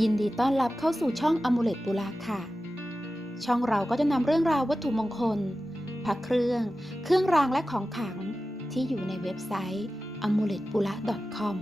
ยินดีต้อนรับเข้าสู่ช่องอ m u l e t ปุระค่ะ ช่องเราก็จะนำเรื่องราววัตถุมงคลพระเครื่อง เครื่องรางและของขลังที่อยู่ในเว็บไซต์ a m u l e t p u r a com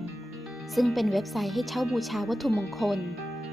ซึ่งเป็นเว็บไซต์ให้เช่าบูชาวัตถุมงคล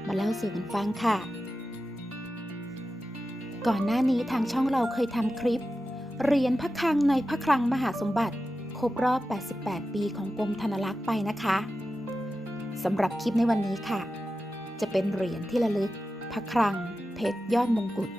มาเล่าสู่กันฟังค่ะ ก่อนหน้านี้ทางช่องเราเคยทำคลิปเหรียญพระคลังในพระคลังมหาสมบัติ ครบรอบ 88 ปีของกรมธนลักษณ์ไปนะคะสำหรับคลิปในวันนี้ค่ะ จะเป็นเหรียญที่ระลึก พระคลัง เพชรยอดมงกุฎ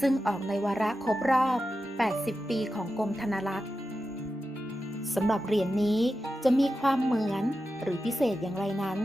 ซึ่งออกในวาระครบรอบ 80 ปีของกรมธนลักษ์สำหรับเหรียญนี้จะมีความเหมือนหรือพิเศษอย่างไรนั้น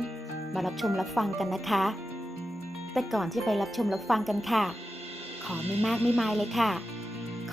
มารับชมรับฟังกันนะคะ แต่ก่อนที่ไปรับชมรับฟังกันค่ะ ขอไม่มากไม่มายเลยค่ะ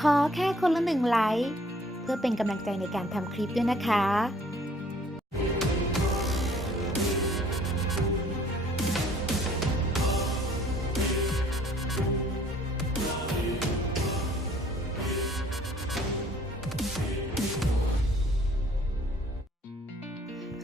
ขอแค่คนละหนึ่งไลค์เพื่อเป็นกำลังใจในการทำคลิปด้วยนะคะ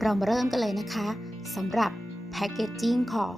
เรามาเริ่มกันเลยนะคะสำหรับแพคเกจจิ้งของ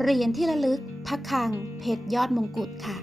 เหรียญที่ระลึกพระคลังเพชรยอดมงกุฎค่ะ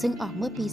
ซึ่งออกเมื่อปี 2556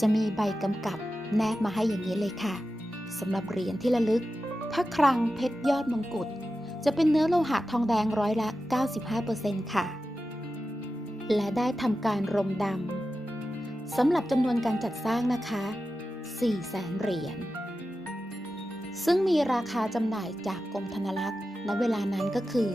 จะมีใบกำกับแนบมาให้อย่างนี้เลยค่ะสำหรับเหรียญที่ระลึก พระคลังเพชรยอดมงกุฎจะเป็นเนื้อโลหะทองแดงร้อยละ 95%ค่ะ และได้ทำการรมดำสำหรับจำนวนการจัดสร้างนะคะ 4แสนเหรียญ ซึ่งมีราคาจำหน่ายจากกรมธนลักษณ์ณเวลานั้นก็คือ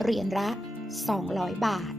เหรียญละ 200 บาท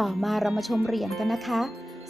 ต่อมาเรามาชมเหรียญกันนะคะ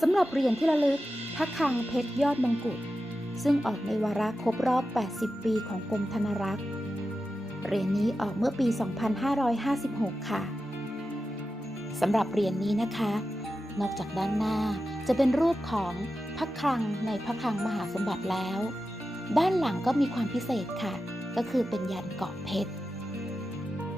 สำหรับเหรียญที่ระลึกพระคลังเพชรยอดมงกุฎซึ่งออกในวาระครบรอบ 80 ปีของกรมธนรักษ์ เหรียญนี้ออกเมื่อปี 2556 ค่ะ สำหรับเหรียญนี้นะคะ นอกจากด้านหน้าจะเป็นรูปของพระคลังในพระคลังมหาสมบัติแล้ว ด้านหลังก็มีความพิเศษค่ะ ก็คือเป็นยันเกาะเพชร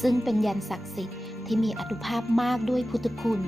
ซึ่งเป็นยันศักดิ์สิทธิ์ที่มีอนุภาพมากด้วยพุทธคุณ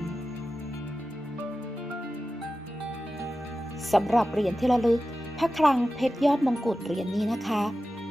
สำหรับเหรียญที่ระลึก พระคลังเพชรยอดมงกุฎเหรียญนี้นะคะ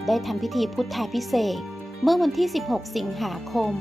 ได้ทำพิธีพุทธาพิเศษเมื่อวันที่ 16 สิงหาคม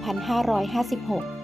2556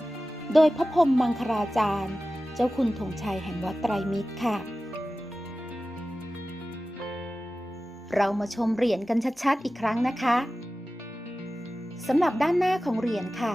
โดยพระพรหมมังคลาจารย์ เจ้าคุณธงชัยแห่งวัดไตรมิตรค่ะ เรามาชมเหรียญกันชัดๆอีกครั้งนะคะสำหรับด้านหน้าของเหรียญค่ะ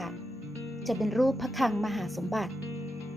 จะเป็นรูปพระคลังมหาสมบัติ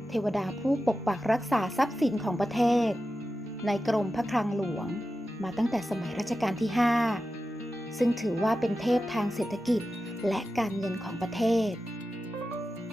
เทวดาผู้ปกปักรักษาทรัพย์สินของประเทศ ในกรมพระคลังหลวงมาตั้งแต่สมัยรัชกาลที่ 5 ซึ่งถือว่าเป็นเทพทางเศรษฐกิจและการเงินของประเทศ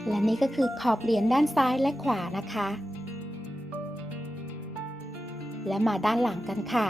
และนี่ก็คือขอบเหรียญด้านซ้ายและขวานะคะ และมาด้านหลังกันค่ะ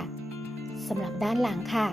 สำหรับด้านหลังค่ะ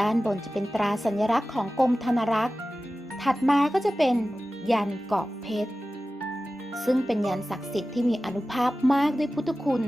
ด้านบนจะเป็นตราสัญลักษณ์ของกรมธนรักษ์ ถัดมาก็จะเป็นยันเกาะเพชร ซึ่งเป็นยันศักดิ์สิทธิ์ที่มีอนุภาพมากด้วยพุทธคุณ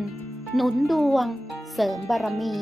หนุนดวง เสริมบารมี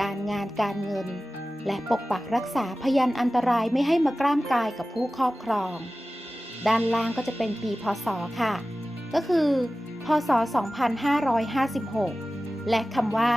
การงานการเงิน และปกปักรักษาพยันอันตรายไม่ให้มากล้ามกายกับผู้ครอบครอง ด้านล่างก็จะเป็นปีพศค่ะ ก็คือ พศ 2556 และคำว่า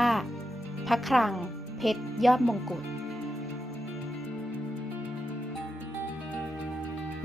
พระคลัง เพชรยอดมงกุฎ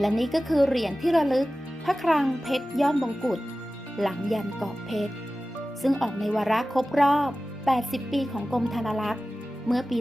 และนี่ก็คือเหรียญที่ระลึกพระคลังเพชรยอดมงกุฎหลังยันเกาะเพชร ซึ่งออกในวาระครบรอบ 80 ปีของกรมธนลักษ์ เมื่อปี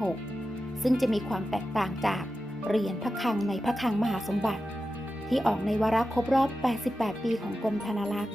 2556 ซึ่งจะมีความแตกต่างจาก เหรียญพระคลังในพระคลังมหาสมบัติ ที่ออกในวาระครบรอบ 88 ปีของกรมธนลักษ์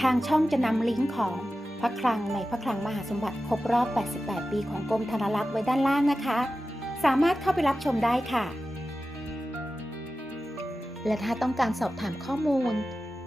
ทางช่องจะนำลิงก์ของพระคลังในพระคลังมหาสมบัติครบรอบ 88 ปีของกรมธนลักษ์ไว้ด้านล่างนะคะ สามารถเข้าไปรับชมได้ค่ะ และถ้าต้องการสอบถามข้อมูล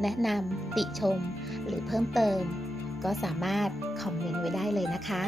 แนะนำติชม หรือเพิ่มเติม ก็สามารถคอมเมนต์ไว้ได้เลยนะคะ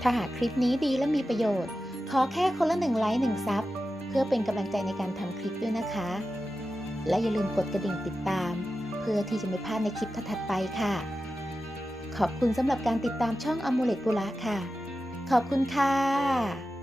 ถ้าหากคลิปนี้ดีและมีประโยชน์ ขอแค่คนละหนึ่งไลค์หนึ่งซับเพื่อเป็นกำลังใจในการทำคลิปด้วยนะคะ และอย่าลืมกดกระดิ่งติดตาม เพื่อที่จะไม่พลาดในคลิปถัดไปค่ะ ขอบคุณสำหรับการติดตามช่องอมูเลตปุระค่ะ ขอบคุณค่ะ